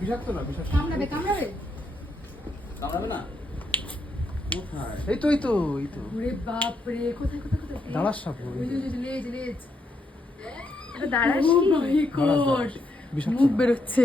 বিষাক্ত না বিষাক্ত। কামড়াবে কামড়াবে? কামড়াবে না? কোথায়? এই তো এই তো এই তো। ওরে বাপ রে কোথায় কোথায়? কোথায় দাঁড়াস সাপ ওই যে, ওই লেজ লেজ। দাঁড়াস ও কি? মুখ। বেরোচ্ছে।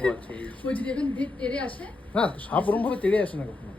ও আচ্ছা। যদি এখন তেড়ে আসে? না সাপ ওরম ভাবে তেড়ে আসে না কখনো।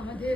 আমাদের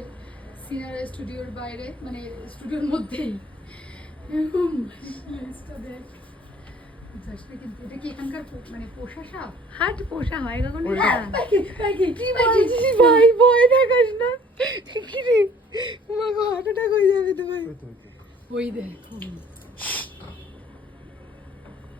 সিনারা স্টুডিওর বাইরে মানে স্টুডিওর মধ্যেই। এরকম লেজটা দেখ।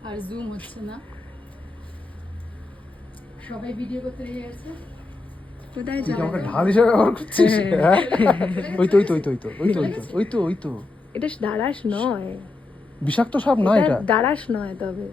আর জুম হচ্ছে না। সবাই ভিডিও করতে লেগে গেছে কোথায় যাও আমরা ওই তো ওই তো। এটা দাঁড়াস নয়। বিষাক্ত সাপ না এটা দাঁড়াস নয় তবে।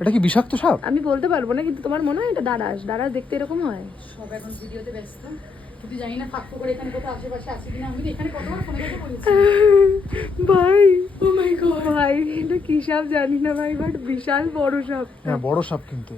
এটা কি বিষাক্ত সাপ? আমি বলতে পারব না কিন্তু তোমার মনে হয় এটা দাঁড়াস দাঁড়াস দেখতে এরকম হয়? সব এখন ভিডিওতে ব্যস্ত। কিন্তু জানি না ফাঁক করে এখানে কোথাও আশেপাশে আছে কিনা। আমি এখানে কতবার ফোনে কথা বলেছি। ভাই ও মাই গড ভাই এটা কি সাপ জানি না ভাই বাট বিশাল বড় সাপ হ্যাঁ বড় সাপ কিন্তু।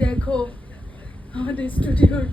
দেখো আমাদের স্টুডিওর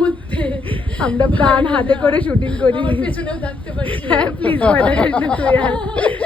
মধ্যে। আমরা প্রাণ হাতে করে শুটিং করি। আমার পেছনেও থাকতে পারছি হ্যাঁ প্লিজ ভয় দেখাস না তুই আর।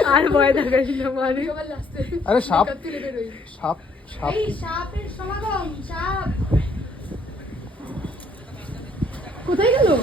আর ভয় দেখাস না মানে। আরে সাপ- সাপ সাপ এই সাপের সমাগম সাপ। কোথায় গেল?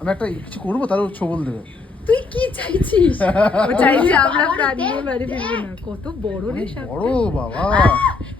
আমি একটা কিছু করব? তার ছবল দেবে। তুই কি চাইছিস? ও চাইছে আমরা প্রাণ নিয়ে বাড়ি ফিরবো না। কত বড় রে সাপ। বড় বাবা।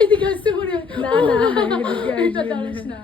এদিকে আসতে মনে হয়। না, না, এটা দাঁড়াস না।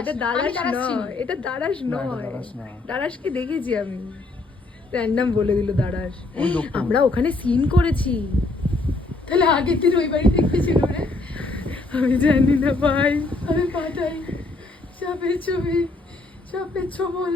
এটা দাঁড়াচ্ছি নয়। এটা দাঁড়াস নয়। দাঁড়াস না। দাঁড়াস কি দেখেছি আমি। র্যান্ডাম বলে দিল দাঁড়াস আমরা ওখানে সিন করেছি। তাহলে আগের দিন ওই বাড়ি দেখেছিল রে? আমি জানি না ভাই। আমি পাঠাই সাপের ছবি সাপের ছবল।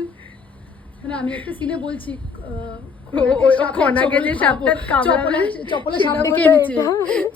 মানে আমি একটা সিনে বলছি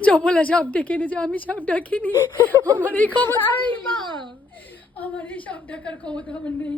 চপলা সাপ ডেকে এনেছে আমি সাপ ডাকিনি আমার এই ক্ষমতা আমার এই সাপ ডাকার আমার নেই।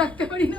ডাকতে না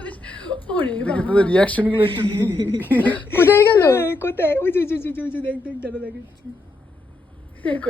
হ্যাঁ, দেখ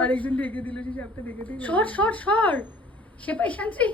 আরেকজন দেখে দিল সেই সাপটা দেখে দিল। সর সর সর। সেপাই শান্তি?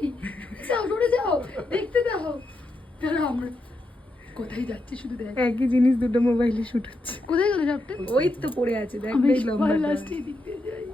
যাও সরে যাও দেখতে দাও। দাঁড়া আমরা কোথায় যাচ্ছি শুধু দেখ। একই জিনিস দুটো মোবাইলে শুট হচ্ছে। কোথায় গেল সাপটা? ওই তো পড়ে আছে দেখ আমি লম্বা লাস্টে দিয়ে যাই।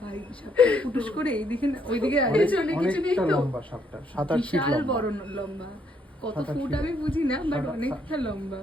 ভাই সাপটা ফুটুস করে এইদিকে না ওইদিকে আছে। পেছনে কিছু নেই তো। লম্বা সাপটা সাত আট ফিট লম্বা। বড় লম্বা। কত ফুট আমি বুঝি না বাট অনেকটা লম্বা।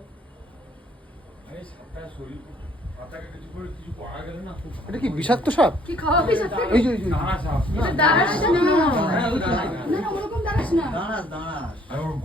এটা কি বিষাক্ত সাপ? কি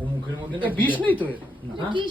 মুখের মধ্যে বিষ নেই তো এর? কি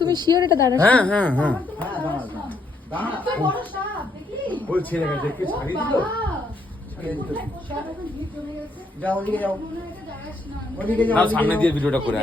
তুমি শিওর এটা দাঁড়াস হ্যাঁ হ্যাঁ হ্যাঁ। দাঁড়া বড় সাপ দেখি বলছি না দেখে ছাড়ি দিল? ওদিকে যাও ওদিকে যাও সামনে দিয়ে ভিডিওটা করে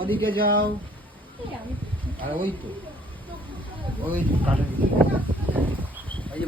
ওদিকে যাও। আর ওই তো ওই কাটা দিকে এই যে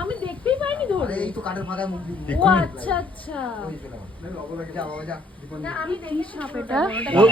আমি ধরে এই তো মুখ ও আচ্ছা আচ্ছা।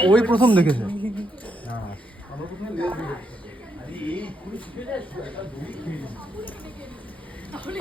ওই প্রথম দেখেছে? আমরা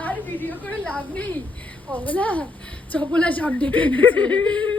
আর ভিডিও করে লাভ নেই। সব ডেকে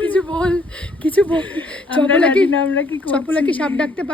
কিছু বল কিছু বল। চপলাকে আমরা কি সাপ ডাকতে পারে?